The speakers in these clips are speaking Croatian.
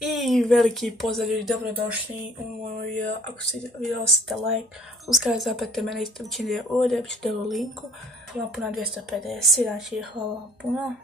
I veliki pozdrav ljudi, dobrodošli u moj video. Ako se video ostavite like, subscribe, zapratite me na istom čini je ovdje, bit ćete u linku. Hvala puno 250, znači hvala vam puno.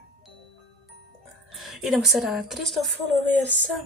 Idemo sada na 300 followersa,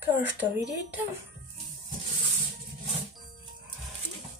kao što vidite.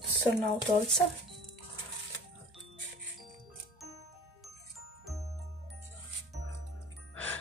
Crna autorica.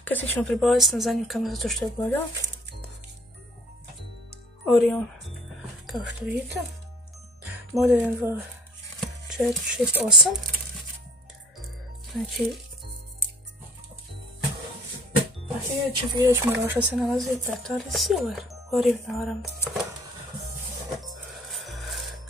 Kad ćemo pribaviti na zadnju kameru zato što je bolja. Orion, kao što vidite. Model 1, 2, 4, 6, 8. Znači, a sljedeći ćemo došla se nalazi Petar Silver. Orion, naravno.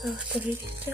Kao što vidite.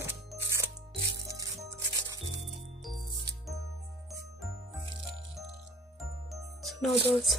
Noodles.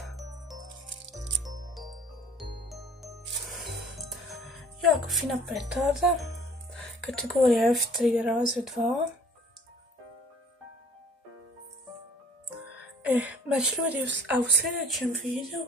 Jako fina petarda. Kategorija F3 razred 2. E, znači ljudi, a u sljedećem videu,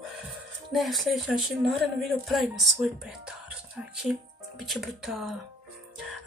ne u sljedećem, znači naravno video pravimo svoj petard. Znači, bit će brutala.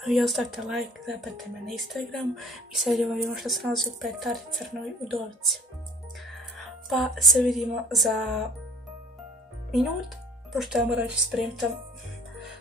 A vi ostavite like, zapratite me na Instagramu i sad vam što se nalazi u petardi crnoj udovici. Pa se vidimo za minut, pošto ja moram spremiti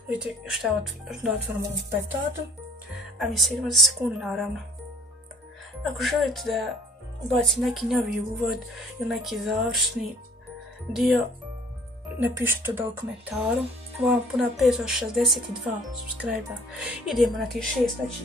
vidite šta je da otvorimo ovu petardu, a mi se vidimo za sekundu naravno. Ako želite da ubacim neki novi uvod ili neki završni dio, napišite u komentaru. Vam puna 562 subscribera. Idemo na ti 6, znači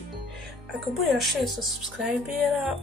ako bude 600 subscribera,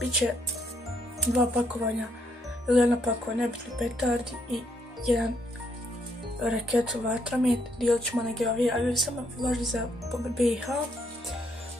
bit će dva pakovanja. Ili jedna pakovanja nebitni petardi i jedan raketu vatromet, dijelit ćemo na geovije, ali samo važni za BiH,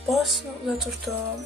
Bosnu, zato što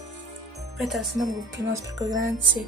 petardi se ne mogu prenositi preko granice,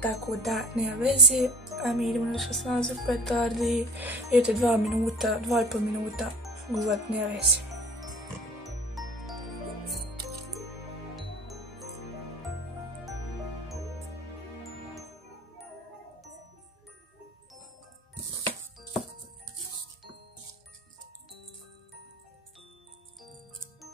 tako da nema veze, a mi idemo na 16 petardi, idete dva minuta, dva i pol minuta, uvod nema veze.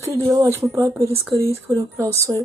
Znači ljudi, ovaj papir iskoristiti kada napravili svoj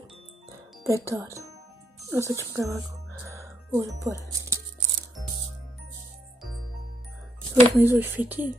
petard. Ostat ćemo ga ovako ovdje pored. Sada smo izvući fitilj.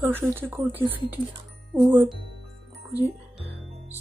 Kao što vidite koliki je fitilj. Ovo je budi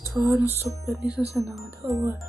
stvarno super, nisam se nadala. Ovo je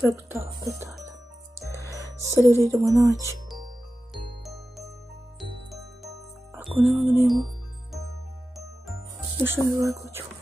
prebutala petarda. Sada idemo naći ako nema ga nema. Još ne ovako ću. Hadi oszedł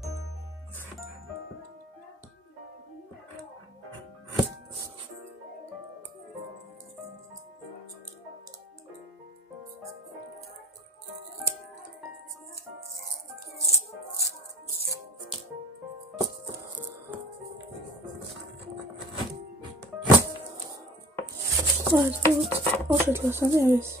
vardı. O hatırlasana evet.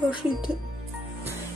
Görüşüydü.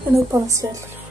Ben o bana seyirler.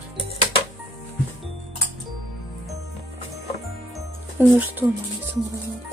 Ну что, нам не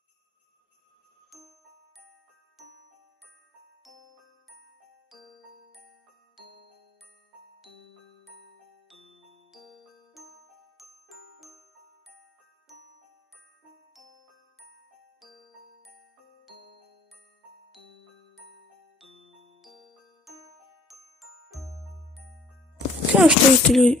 самурай? Evo što vidite ljudi.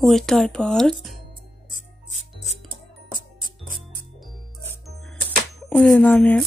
Ovo je taj part. Ovdje nam je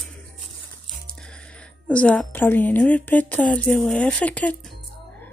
za pravljenje novi petardi, ovo je efekt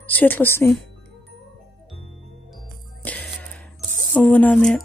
svjetlosni. Ovo nam je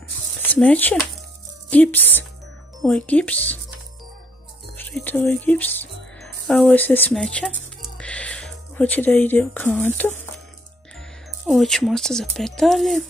smeće, gips, ovo je gips, što vidite ovo je gips, a ovo je sve smeće. Ovo će da ide u kantu, ovo ćemo ostati za petarde,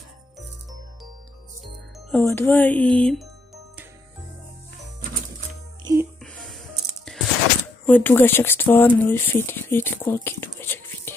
ovo dva i i ovo je dugačak stvarno, vidite koliki je dugačak fiti.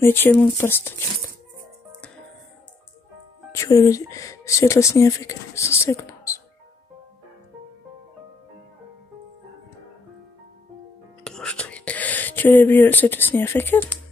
Već je moj prsta čak. Čuje ljudi, svjetlosni efekt, sekao nazva. Kao što vidite. Čuje je bio svjetlosni efekt.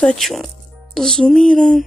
Sad ću zoomiram.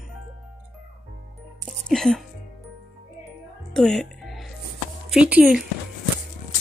To je fitilj.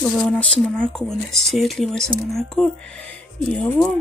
Ovo je ona samo onako, ovo ne svijetli, ovo je samo onako. I ovo.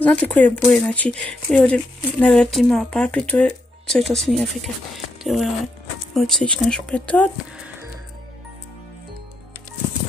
Znate koje boje, znači, koji ovdje nevjerojatno ima papir, to je svjetlosni efekt. To je ovaj, ovo će ići.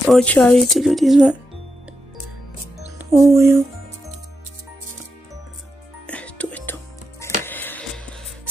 Ovo ću ja vidjeti ljudi izvan. Ovo je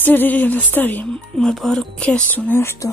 Slijedi idem da stavim moj baru kesu nešto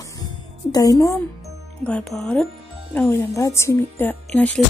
da imam barat. Evo idem bacim i da inače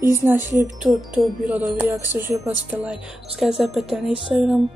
iznaći to, to bi bilo dobro ako se želi bacite like. Skaj zapete na Instagram.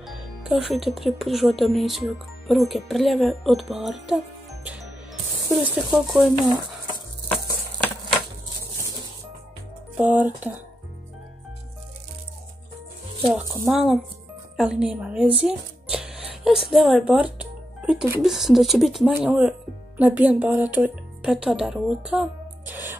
Kao što vidite prije put života mi nisu ruke prljave od barata. Vidite ste koliko ima barata. Jako malo, ali nema vezije. Ja sam da ovaj bart, vidite, mislila sam da će biti manje, ovo je nabijen bar, to je petarda ruka.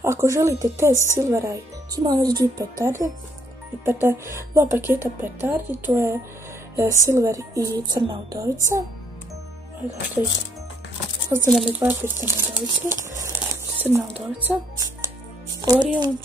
Ako želite test silvera, ima već dvije petarde, i dva paketa petardi, to je e, silver i crna udovica. Ovdje nam je dva pet crna udovica, crna udovica, Orion,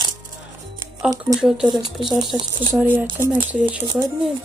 ako me želite da spozorite, spozorijajte me sljedeće godine.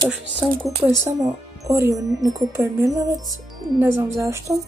Kao što sam kupujem samo Orion ne kupujem mirnovac, ne znam zašto,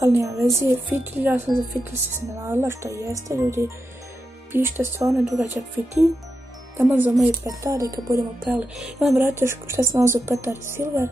ali nema veze. Fitilj, ja sam za fitilj se iznenadila, što jeste, ljudi, pišite stvarno dugačak fitilj. Tamo za moje petarde kad budemo pravili. Imam vratite šta se nalazi u petardi silver.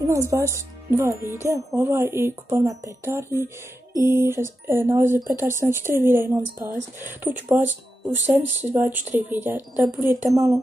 Imam zbaciti dva videa, ovaj i kupovna petardi i e, nalazi u petardi, znači tri videa imam zbaciti. Tu ću baciti, u sedmicu ću zbaciti tri videa, da budete malo,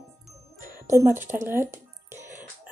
da imate šta gledati.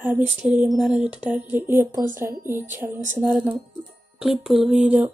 A mislili vidimo naravno da lijep pozdrav i čavimo se narednom klipu ili video.